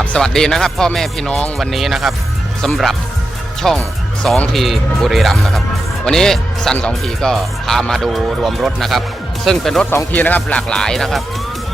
ราบสวัสดีนะครับพ่อแม่พี่น้องวันนี้นะครับสำหรับช่อง2ทีบุรีรัมย์นะครับ วันนี้ซัน2ทีก็พามาดูรวมรถนะครับ ซึ่งเป็นรถ2ทีนะครับหลากหลายนะครับ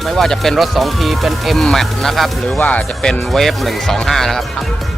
ไม่ว่าจะเป็นรถ2ทีเป็น M m a x นะครับหรือว่าจะเป็นเวฟ125 นะครับ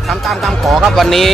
ทำตามคำขอครับวันนี้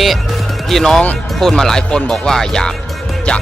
พี่น้องพูดมาหลายคนบอกว่าอยากจะ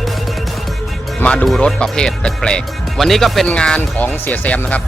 มาดูรถประเภทแปลกๆวันนี้ก็เป็นงานของเสียแซมนะครับ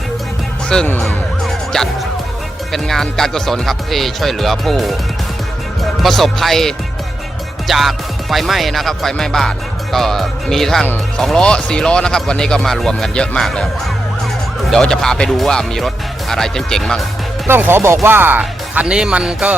ซึ่งจัด เป็นงานการกุศลครับที่ช่วยเหลือผู้ประสบภัยจากไฟไหม้นะครับ ไฟไหม้บ้าน ก็มีทั้ง2ล้อ4ล้อนะครับ วันนี้ก็มารวมกันเยอะมากเลยครับเดี๋ยวจะพาไปดูว่ามีรถอะไรเจ๋งๆบ้างต้องขอบอกว่าคันนี้มันก็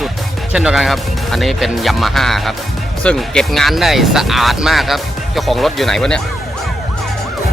สุดๆ เช่นเดียวกันครับ อันนี้เป็นยัมมาฮ่าครับ ซึ่งเก็บงานได้สะอาดมากครับ เจ้าของรถอยู่ไหนวะเนี่ย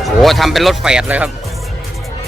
โหทำเป็นรถแฝดเลยครับ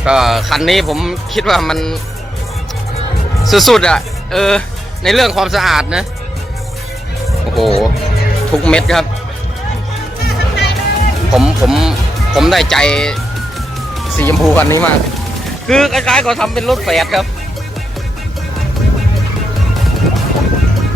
ก็คันนี้ผมคิดว่ามัน สุดๆอะ เออ ในเรื่องความสะอาดนะ โอ้โห ทุกเม็ดครับ ผมผมผมได้ใจสีชมพูคันนี้มาก คือคล้ายๆเขาทำเป็นรถแฝดครับ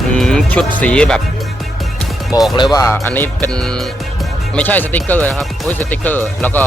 อืม ชุดสีแบบ บอกเลยว่า อันนี้เป็นไม่ใช่สติกเกอร์นะครับอุ้ยสติกเกอร์ แล้วก็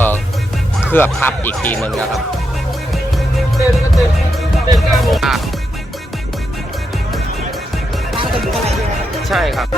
เคลือบทับอีกทีหนึ่งนะครับ ใช่ครับ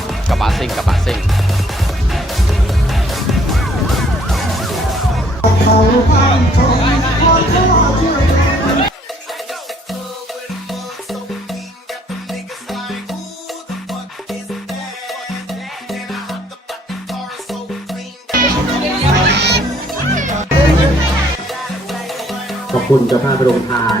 คุณเจ้าภาพโรงทาน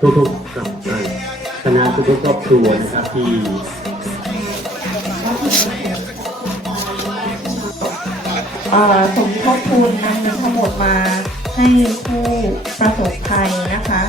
ทุกๆกับคณะทุกๆครอบครัวนะครับที่เอ่อสมทบทุนนำเงินทั้งหมดมาให้ผู้ประสบภัยนะคะ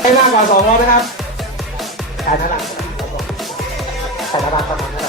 ให้มากกว่าสองร้อยไหมครับขายเท่าไหร่ขายเท่าไหร่ประมาณเ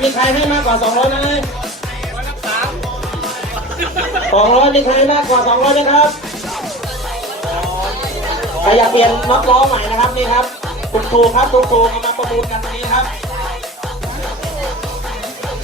ท่าไหร่มีใครให้มากกว่าสองร้อยไหมสองร้อยมีใครมากกว่าสองร้อยไหมครับใครอยากเปลี่ยนน็อตล้อใหม่นะครับนี่ครับถูกถูครับถูกถูเอามาประมูลกันวันนี้ครับ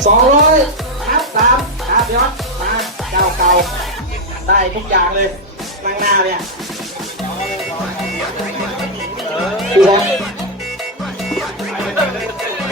สองร้อยครับสามครับยอดมาเจ้าเก่าได้ทุกอย่างเลยนั่งหน้าเนี่ยดีนะ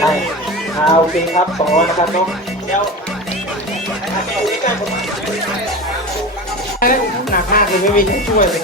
ใช่เอาโอเคครับสองร้อยนะครับน้องเดี๋ยวหนักมากเลยไม่มีที่ช่วยเลย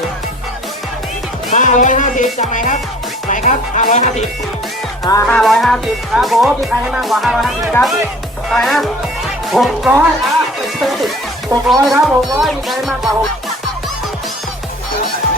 ห้าร้อยห้าสิบจำไหมครับไหนครับห้าร้อยห้าสิบอ่าห้าร้อยห้าสิบครับผมมีใครให้มากกว่าห้าร้อยห้าสิบครับไหร่นะหกร้อยอะหกร้อยครับหกร้อยมีใครให้มากกว่าหก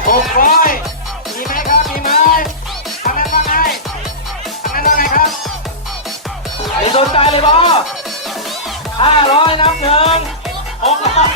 หกร้อย นใจเลยบอห้าร้อยนับหนึ่งหกร้อย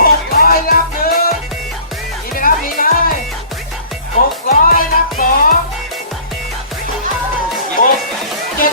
หกร้อยนับหนึ่งมีไหมครับมีไหมหกร้อยนับสองหกเจ็ด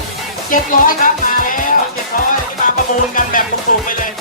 เจ็ดร้อยครับมาแล้วเจ็ดร้อยที่มาประมูลกันแบบถูกๆไปเลย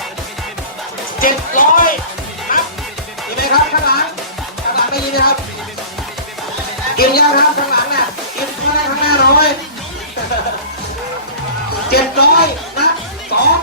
เจ็ดร้อยนับมีไหมครับข้างหลังข้างหลังได้ยินไหมครับกินยังครับข้างหลังเนี่ยกินข้างหน้าข้างหน้าน้อย เจ็ดร้อยนับสอง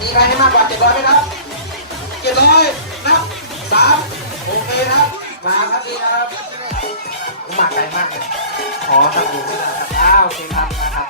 มีใครให้มากกว่าเจ็ดร้อยไหมครับเจ็ดร้อยนับสามโอเคครับ มาครับนี่นะครับหมาไกลมากเลยขอครับดูไม่ได้ครับอ้าวโอเคครับนะครับ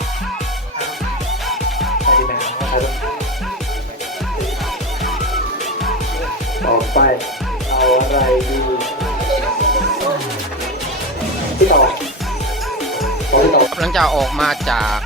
ใครดีไหมครับใครดีต่อไปเอาอะไรดีพี่ต่อขอพี่ต่อหลังจากออกมาจาก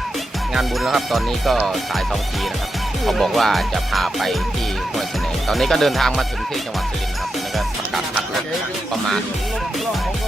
งานบุญแล้วครับ ตอนนี้ก็สายสองทีนะครับ เขาบอกว่าจะพาไปที่ห้วยเสน่ห์ตอนนี้ก็เดินทางมาถึงที่จังหวัดสุรินทร์ครับตอนนี้ก็ทำการพักแล้วประมาณ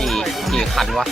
กี่กี่คันวะ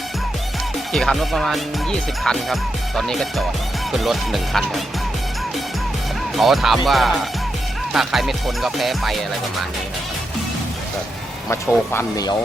กี่คันวะประมาณ 20 คันครับ ตอนนี้ก็จอดขึ้นรถหนึ่งคันครับเขาถามว่าถ้าใครไม่ทนก็แพ้ไปอะไรประมาณนี้นะครับมาโชว์ความเหนียว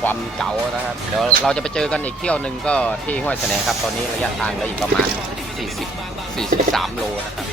ความเก๋านะครับ เดี๋ยวเราจะไปเจอกันอีกเที่ยวหนึ่งก็ที่ห้วยแสนครับ ตอนนี้ระยะทางเหลืออีกประมาณ 40 43 โลนะครับ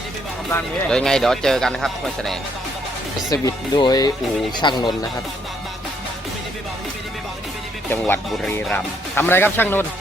บ้านนี้เดี๋ยวยังไงเดี๋ยวเจอกันนะครับห้วยแสนสวิตโดยอู่ช่างนนท์นะครับ จังหวัดบุรีรัมย์ทำอะไรครับช่างนนท์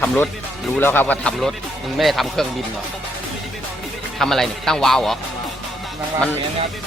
ทำรถรู้แล้วครับว่าทำรถมึงไม่ได้ทำเครื่องบินเหรอทำอะไรเนี่ยตั้งวาล์วเหรอมัน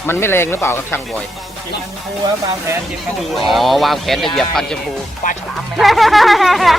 มันไม่แรงหรือเปล่าครับช่างบอยกินครูครับบางแผนกินมาดูอ๋อวางแผนจะเหยียบพันชมพูปลาฉลามไม่ได้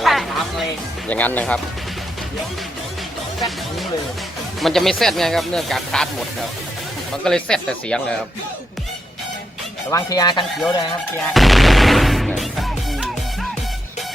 ปลาฉลามเลย อย่างนั้นนะครับแซ่บหูเลยมันจะไม่เซตไงครับ เนื่องจากคาร์ดหมดครับ มันก็เลยเซตแต่เสียงเลยครับระวังเทียร์คันเขียวเลยครับเทียร์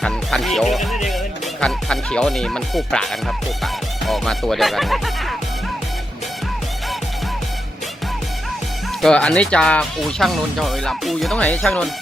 คันคันเขียวคันคันเขียวนี่มันคู่ปรากันครับคู่ปราออกมาตัวเดียวกัน ก็อันนี้จากอู่ช่างนนท์จังหวัดบุรีรัมย์อู่อยู่ตรงไหนช่างนนท์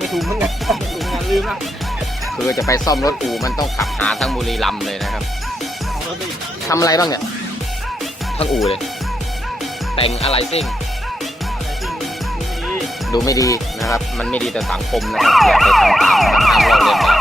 ตรงบอกไม่ถูกเหมือนกันถูกงานลืมอะคือจะไปซ่อมรถอู่มันต้องขับหาทั้งบุรีรัมย์เลยนะครับเอารถไปทำอะไรบ้างเนี่ยทั้งอู่เลย แต่งอะไรซิ่ง อะไรที่มีมีดูไม่ดีนะครับ มันไม่ดีต่อสังคมนะครับอย่าไปทำตามทำตามเราเรียนแบบ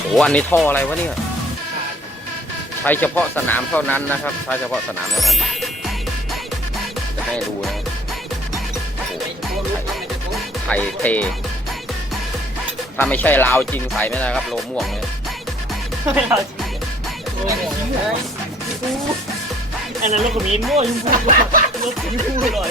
โอ้อันนี้ท่ออะไรวะเนี่ย ใช้เฉพาะสนามเท่านั้นนะครับ ใช้เฉพาะสนามเท่านั้น จะให้ดูนะโอ้โห ไทยเท ถ้าไม่ใช่ลาวจริงใส่ไม่ได้ครับโลม่วงเนี่ยไม่เอาจริงโอ้โหอันนั้นรถขมิ้นมั่วยุ่งพูดว่ารถขมิ้นพูดเลย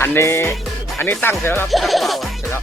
อันนี้อันนี้ตั้งเสร็จแล้วครับตั้งเบาเสร็จแล้ว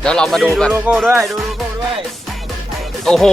เดี๋ยวเรามาดูกันโลโก้ด้วยดูโลโก้ด้วย โอ้โห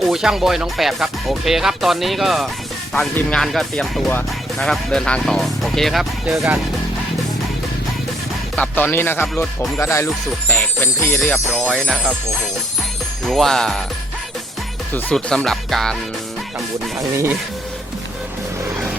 อู่ช่างบอยน้องแปบครับ โอเคครับ ตอนนี้ก็ทางทีมงานก็เตรียมตัวนะครับ เดินทางต่อ โอเคครับ เจอกัน กับตอนนี้นะครับ รถผมก็ได้ลูกสูบแตกเป็นที่เรียบร้อยนะครับโอ้โหถือว่าสุดๆสำหรับการทำบุญครั้งนี้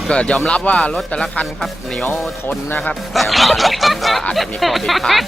ก็ยอมรับว่ารถแต่ละคันครับ เหนียวทนนะครับ แต่ว่ารถผมก็อาจจะมีข้อผิดพลาด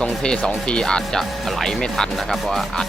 ตรงที่สองทีอาจจะไหลไม่ทันนะครับ เพราะว่าอัด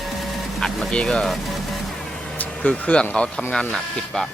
อัดเมื่อกี้ก็ คือเครื่องเขาทำงานหนักผิดปะ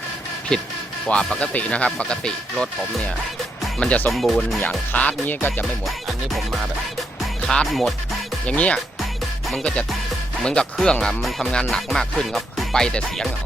ผิดกว่าปกตินะครับ ปกติรถผมเนี่ย มันจะสมบูรณ์อย่างคาร์ดนี้ก็จะไม่หมด อันนี้ผมมาแบบคาร์ดหมด อย่างเงี้ยมันก็จะเหมือนกับเครื่องอะมันทำงานหนักมากขึ้นครับคือไปแต่เสียงอะ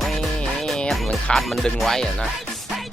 เหมือนคาร์ดมันดึงไว้อะนะ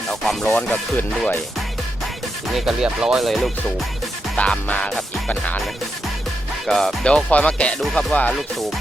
แล้วความร้อนก็ขึ้นด้วย ทีนี้ก็เรียบร้อยเลยลูกสูบตามมาครับอีกปัญหาหนึงก็เดี๋ยวคอยมาแกะดูครับว่าลูกสูบ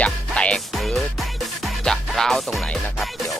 จะแตกหรือจะร้าวตรงไหนนะครับ เดี๋ยว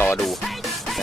รอดู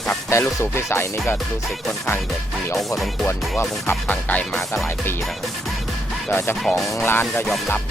นะครับ แต่ลูกสูบที่ใส่นี่ก็รู้สึกค่อนข้างจะเหนียวพอสมควรอยู่ว่าผมขับทางไกลมาก็หลายปีนะครับก็เจ้าของร้านก็ยอมรับ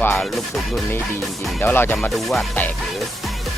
ว่าลูกสูบรุ่นนี้ดีจริงๆเดี๋ยวเราจะมาดูว่าแตกหรือ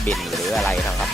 บินหรืออะไรนะครับ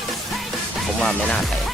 ผมว่าไม่น่าแตก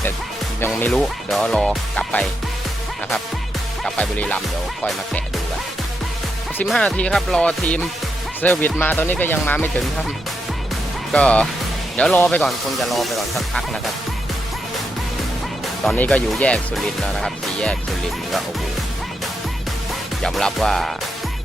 แต่ยังไม่รู้เดี๋ยวรอกลับไปนะครับ กลับไปบุรีรัมย์เดี๋ยวค่อยมาแกะดูกัน15นาทีครับรอทีมเซอร์วิสมาตอนนี้ก็ยังมาไม่ถึงครับ ก็เดี๋ยวรอไปก่อนคงจะรอไปก่อนสักพักนะครับ ตอนนี้ก็อยู่แยกสุรินทร์แล้วนะครับสี่แยกสุรินทร์ก็โอ้โหยอมรับว่า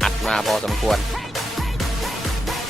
อัดมาพอสมควร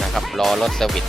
นะครับรอรถเซอร์วิส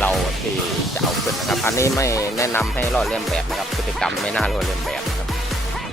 เราที่จะเอาขึ้นนะครับ อันนี้ไม่แนะนำให้ลอกเลียนแบบนะครับพฤติกรรมไม่น่าลอกเลียนแบบนะครับ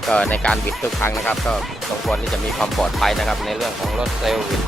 ก็ในการบิดทุกครั้งนะครับ ก็สมควรที่จะมีความปลอดภัยนะครับ ในเรื่องของรถเซลล์วิด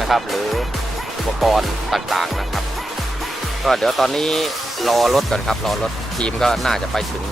นะครับ หรืออุปกรณ์ต่างๆนะครับ ก็เดี๋ยวตอนนี้รอรถก่อนครับ รอรถทีมก็น่าจะไปถึง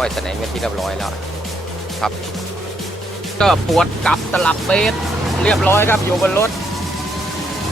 ห้วยแสนเป็นที่เรียบร้อยแล้วครับก็ปวดกลับตลับเบสเรียบร้อยครับอยู่บนรถ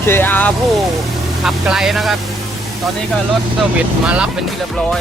KR ผู้ขับไกลนะครับ ตอนนี้ก็รถเซอร์วิสมารับเป็นที่เรียบร้อย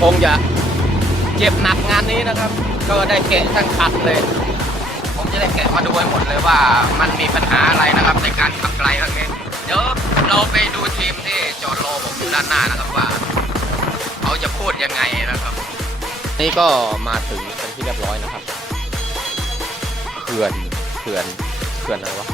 คงจะเจ็บหนักงานนี้นะครับ ก็ได้แกะทั้งคันเลยผมจะได้แกะมาดูให้หมดเลยว่ามันมีปัญหาอะไรนะครับ ในการขับไกลครั้งนี้เดี๋ยวเราไปดูทีมที่จอดรอผมอยู่ด้านหน้านะครับว่า เขาจะพูดยังไง นะครับนี่ก็มาถึงเป็นที่เรียบร้อยนะครับเขื่อนเขื่อนเขื่อนอะไรวะ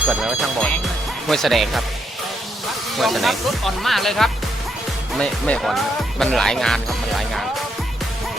เขื่อนอะไรวะช่างบอลห้วยแสดงครับยอมรับรถอ่อนมากเลยครับ ไม่ไม่อ่อนครับมันหลายงานครับมันหลายงาน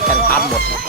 แข่งขันหมดครับ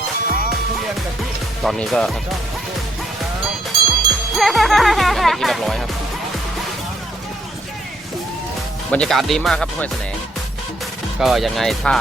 ตอนนี้ก็เป็นที่เรียบร้อยครับ บรรยากาศดีมากครับห้วยแสนงก็ยังไงถ้า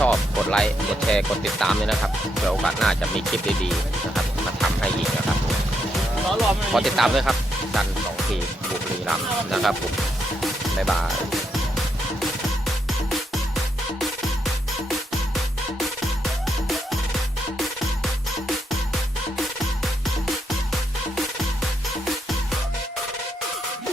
ชอบกดไลค์กดแชร์กดติดตามด้วยนะครับเผื่อโอกาสหน้าจะมีคลิปดีๆนะครับมาทำให้อีกนะครับขอติดตามด้วยครับดันสองทีบุรีรัมย์นะครับผมบ๊ายบาย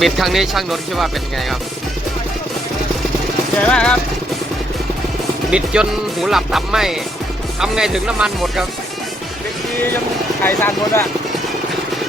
บิดครั้งนี้ช่างนนท์คิดว่าเป็นไงครับเหนื่อยมากครับ บิดจนหูหลับตับไหมทำไงถึงน้ำมันหมดครับเด็กดียังไข่ซันหมดอะ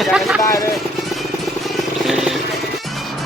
อยากจะได้เลย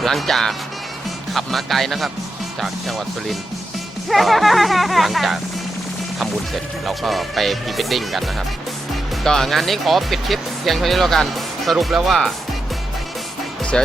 หลังจากขับมาไกลนะครับ จากจังหวัดสุรินทร์ก็หลังจากทำบุญเสร็จเราก็ไปพรีเวดดิ้งกันนะครับ ก็งานนี้ขอปิดคลิปเพียงเท่านี้แล้วกันสรุปแล้วว่าเสีย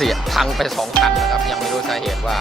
เสียพังไปสองคันนะครับ ยังไม่รู้สาเหตุว่า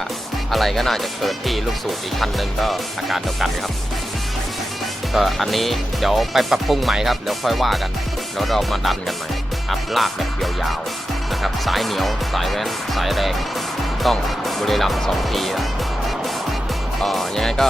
อะไรก็น่าจะเกิดที่ลูกสูบอีกคันหนึ่งก็อาการเดียวกันครับก็อันนี้เดี๋ยวไปปรับปรุงใหม่ครับเดี๋ยวค่อยว่ากันเดี๋ยวเรามาดันกันใหม่ครับลากแบบยาวๆนะครับ สายเหนียวสายแว้นสายแรงต้องบุรีรัมย์สองทีนะก็ยังไงก็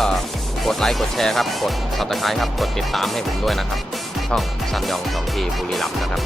กดไลค์กดแชร์ครับ กด subscribe ครับ กดติดตามให้ผมด้วยนะครับ ช่องซันยองสองทีบุรีรัมย์นะครับ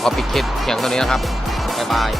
พอปิดคลิปเพียงเท่านี้นะครับ บ๊ายบาย